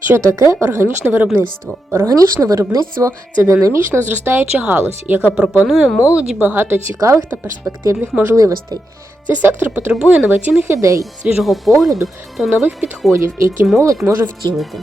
Що таке органічне виробництво? Органічне виробництво це динамічно зростаюча галузь, яка пропонує молоді багато цікавих та перспективних можливостей. Цей сектор потребує інноваційних ідей, свіжого погляду та нових підходів, які молодь може втілити.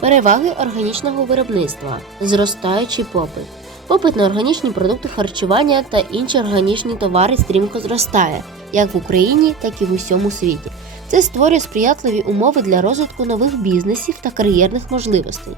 Переваги органічного виробництва зростаючий попит. Попит на органічні продукти харчування та інші органічні товари стрімко зростає, як в Україні, так і в усьому світі. Це створює сприятливі умови для розвитку нових бізнесів та кар'єрних можливостей.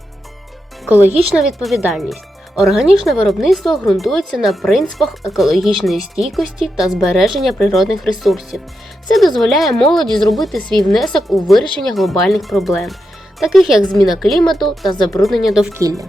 Екологічна відповідальність. Органічне виробництво ґрунтується на принципах екологічної стійкості та збереження природних ресурсів. Це дозволяє молоді зробити свій внесок у вирішення глобальних проблем, таких як зміна клімату та забруднення довкілля.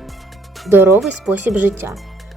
Здоровий спосіб життя.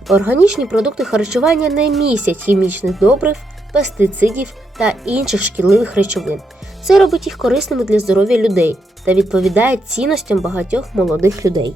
Органічні продукти харчування не містять хімічних добрив, пестицидів та інших шкідливих речовин. Це робить їх корисними для здоров'я людей та відповідає цінностям багатьох молодих людей.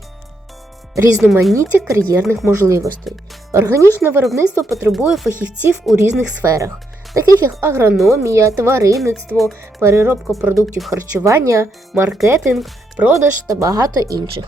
Різноманіття кар'єрних можливостей. Органічне виробництво потребує фахівців у різних сферах, таких як агрономія, тваринництво, переробка продуктів харчування, маркетинг, продаж та багато інших.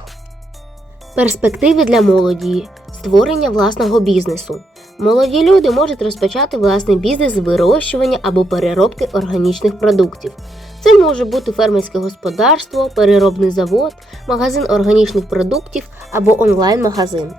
Перспективи для молоді створення власного бізнесу. Молоді люди можуть розпочати власний бізнес з вирощування або переробки органічних продуктів. Це може бути фермерське господарство, переробний завод, магазин органічних продуктів або онлайн-магазин.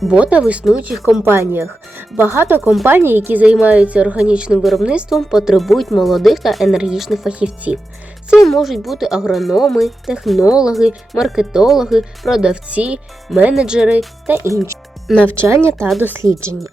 Бота в існуючих компаніях. Багато компаній, які займаються органічним виробництвом, потребують молодих та енергічних фахівців. Це можуть бути агрономи, технологи, маркетологи, продавці, менеджери та інші. Навчання та дослідження.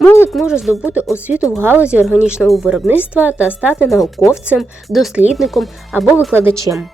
Молодь може здобути освіту в галузі органічного виробництва та стати науковцем, дослідником або викладачем.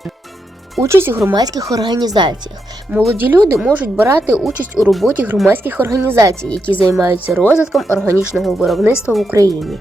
Участь у громадських організаціях. Молоді люди можуть брати участь у роботі громадських організацій, які займаються розвитком органічного виробництва в Україні.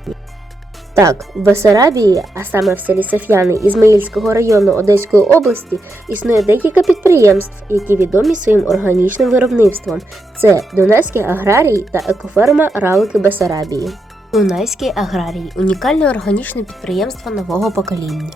Так, в Бесарабії, а саме в селі Соф'яни Ізмаїльського району Одеської області, існує декілька підприємств, які відомі своїм органічним виробництвом. Це Донецький аграрій та екоферма Ралики Бесарабії. Дунайський аграрій унікальне органічне підприємство нового покоління.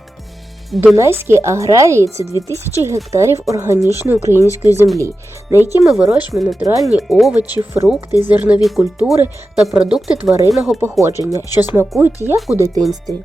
Дунайські аграрії це 2000 гектарів органічної української землі, на якій ми вирощуємо натуральні овочі, фрукти, зернові культури та продукти тваринного походження, що смакують як у дитинстві.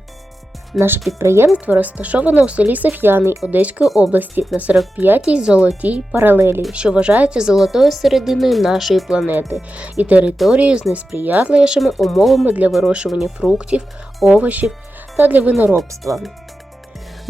Наше підприємство розташоване у селі Соф'яний Одеської області на 45-й золотій паралелі, що вважається золотою серединою нашої планети і територією з несприятливішими умовами для вирощування фруктів, овочів та для виноробства.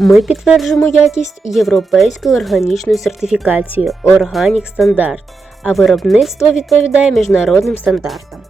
Ми підтверджуємо якість європейською органічною сертифікацією Organic Standard, а виробництво відповідає міжнародним стандартам.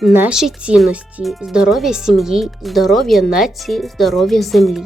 Наші цінності здоров'я сім'ї, здоров'я нації, здоров'я землі.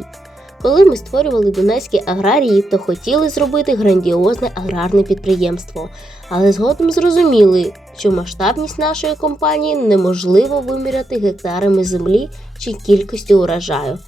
Коли ми створювали Донецькі аграрії, то хотіли зробити грандіозне аграрне підприємство, але згодом зрозуміли, що масштабність нашої компанії неможливо виміряти гектарами землі чи кількістю урожаю.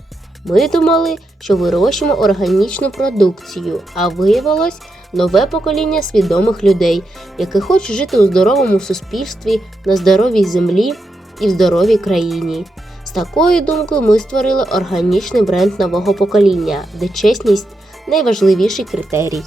Ми думали, що вирощуємо органічну продукцію, а виявилось нове покоління свідомих людей, які хочуть жити у здоровому суспільстві, на здоровій землі і в здоровій країні. З такою думкою ми створили органічний бренд нового покоління, де чесність найважливіший критерій.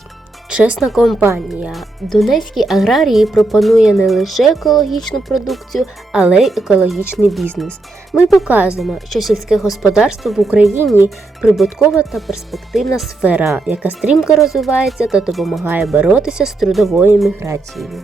Чесна компанія. Донецькій аграрії пропонує не лише екологічну продукцію, але й екологічний бізнес. Ми показуємо, що сільське господарство в Україні прибуткова та перспективна сфера, яка стрімко розвивається та допомагає боротися з трудовою міграцією.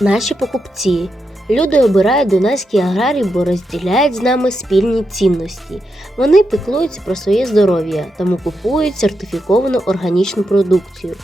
Наші покупці. Люди обирають донецькі аграрії, бо розділяють з нами спільні цінності. Вони піклуються про своє здоров'я, тому купують сертифіковану органічну продукцію.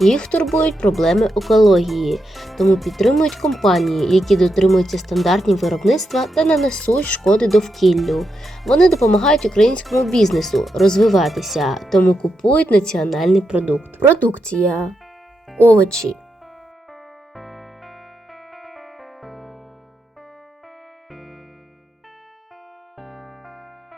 Їх турбують проблеми екології, тому підтримують компанії, які дотримуються стандартів виробництва та не несуть шкоди довкіллю. Вони допомагають українському бізнесу розвиватися, тому купують національний продукт. Продукція овочі.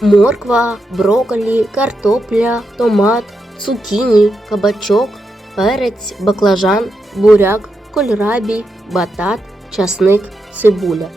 Морква, брокколі, картопля, томат, цукіні, кабачок, перець, баклажан, буряк, кольрабі, батат, часник, цибуля.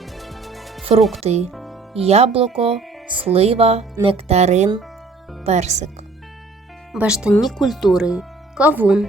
Фрукти яблуко, слива, нектарин, персик. Баштанні культури кавун,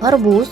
гарбуз,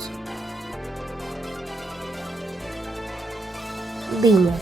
диня.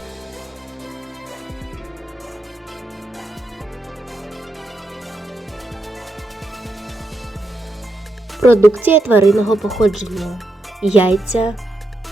Продукція тваринного походження. Яйця,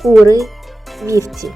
кури, вівці.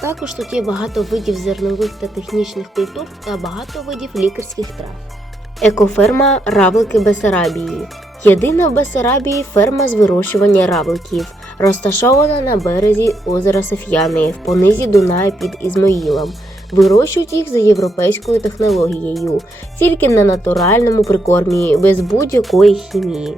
Також тут є багато видів зернових та технічних культур та багато видів лікарських трав. Екоферма Равлики Бесарабії. Єдина в Бесарабії ферма з вирощування равликів, розташована на березі озера Соф'яни в понизі Дунаю під Ізмаїлом. Вирощують їх за європейською технологією, тільки на натуральному прикормі, без будь-якої хімії.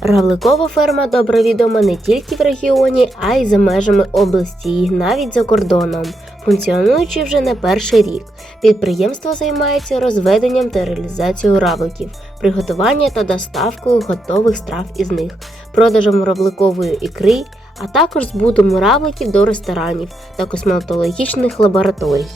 Равликова ферма добре відома не тільки в регіоні, а й за межами області, і навіть за кордоном. Функціонуючи вже не перший рік, підприємство займається розведенням та реалізацією равликів, приготуванням та доставкою готових страв із них, продажем равликової ікри, а також збутом равликів до ресторанів та косметологічних лабораторій.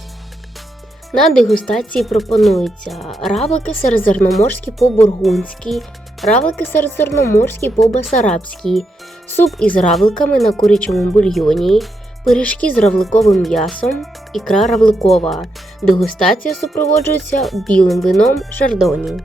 На дегустації пропонуються равлики середзерноморські по-бургундськи, равлики середзерноморські по-басарабськи, суп із равликами на курячому бульйоні, пиріжки з равликовим м'ясом, ікра равликова. Дегустація супроводжується білим вином шардоні.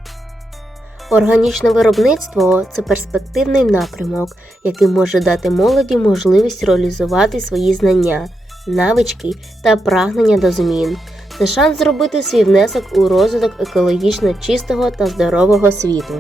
Органічне виробництво це перспективний напрямок, який може дати молоді можливість реалізувати свої знання, навички та прагнення до змін. Це шанс зробити свій внесок у розвиток екологічно чистого та здорового світу.